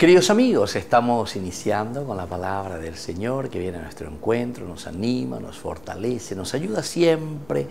Queridos amigos, estamos iniciando con la palabra del Señor que viene a nuestro encuentro, nos anima, nos fortalece, nos ayuda siempre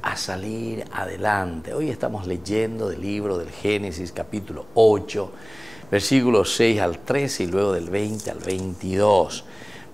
a salir adelante. Hoy estamos leyendo del libro del Génesis capítulo 8, versículos 6 al 13 y luego del 20 al 22.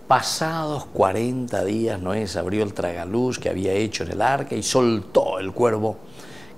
Pasados 40 días, Noé abrió el tragaluz que había hecho en el arca y soltó el cuervo,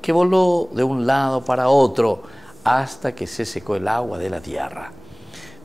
que voló de un lado para otro hasta que se secó el agua de la tierra.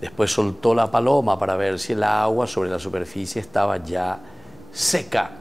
Después soltó la paloma para ver si el agua sobre la superficie estaba ya seca.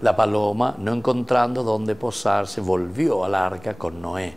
La paloma, no encontrando dónde posarse, volvió al arca con Noé,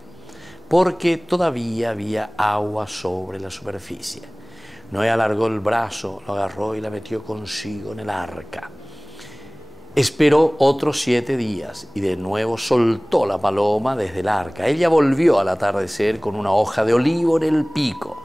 porque todavía había agua sobre la superficie. Noé alargó el brazo, lo agarró y la metió consigo en el arca. Esperó otros siete días y de nuevo soltó la paloma desde el arca. Ella volvió al atardecer con una hoja de olivo en el pico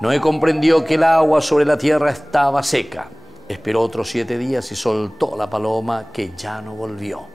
Noé comprendió que el agua sobre la tierra estaba seca. Esperó otros siete días y soltó la paloma que ya no volvió.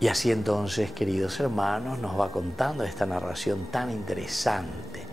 Y así entonces, queridos hermanos, nos va contando esta narración tan interesante.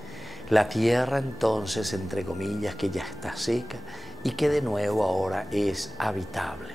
La tierra entonces, entre comillas, que ya está seca y que de nuevo ahora es habitable.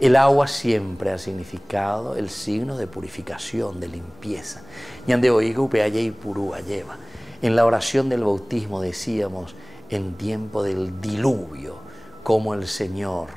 El agua siempre ha significado el signo de purificación, de limpieza. Y ande oigo y purúa lleva. En la oración del bautismo decíamos, en tiempo del diluvio, cómo el Señor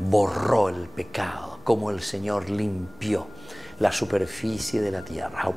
borró el pecado, cómo el Señor limpió la superficie de la tierra.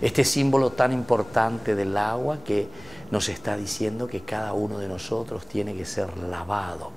Este símbolo tan importante del agua que nos está diciendo que cada uno de nosotros tiene que ser lavado.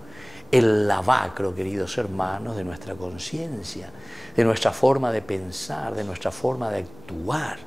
El lavacro, queridos hermanos, de nuestra conciencia, de nuestra forma de pensar, de nuestra forma de actuar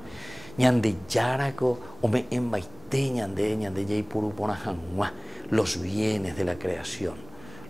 los bienes de la creación,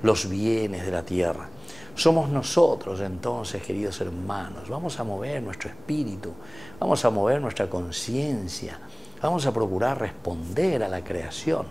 los bienes de la tierra. Somos nosotros entonces, queridos hermanos, vamos a mover nuestro espíritu, vamos a mover nuestra conciencia, vamos a procurar responder a la creación.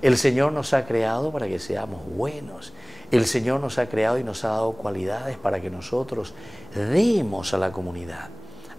El Señor nos ha creado para que seamos buenos. El Señor nos ha creado y nos ha dado cualidades para que nosotros demos a la comunidad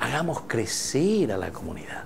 hagamos crecer a la comunidad.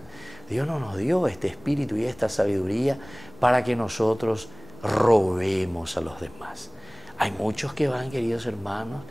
Dios no nos dio este espíritu y esta sabiduría para que nosotros robemos a los demás. Hay muchos que van, queridos hermanos,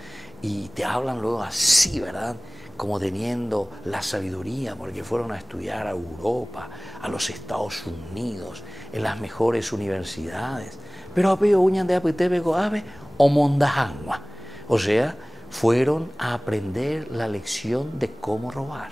y te hablan luego así, ¿verdad? Como teniendo la sabiduría, porque fueron a estudiar a Europa, a los Estados Unidos, en las mejores universidades. Pero a uñan de ave o mondajangua. O sea, fueron a aprender la lección de cómo robar.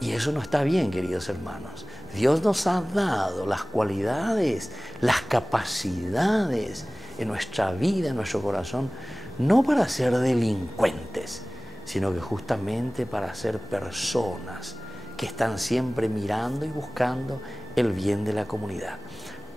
Y eso no está bien, queridos hermanos. Dios nos ha dado las cualidades, las capacidades en nuestra vida, en nuestro corazón, no para ser delincuentes, sino que justamente para ser personas que están siempre mirando y buscando el bien de la comunidad.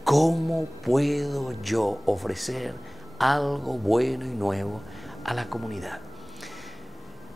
¿Cómo puedo yo ofrecer algo bueno y nuevo a la comunidad?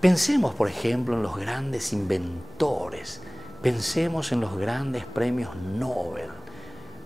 Pensemos, por ejemplo, en los grandes inventores, pensemos en los grandes premios Nobel.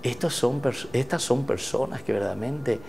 estas son personas que verdaderamente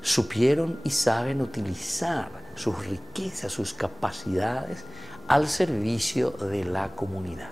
supieron y saben utilizar sus riquezas, sus capacidades al servicio de la comunidad.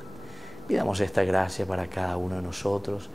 Pidamos esta gracia para cada uno de nosotros,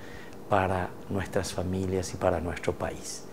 para nuestras familias y para nuestro país.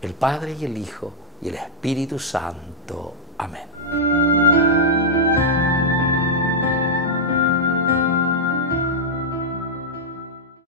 El Padre y el Hijo y el Espíritu Santo. Amén.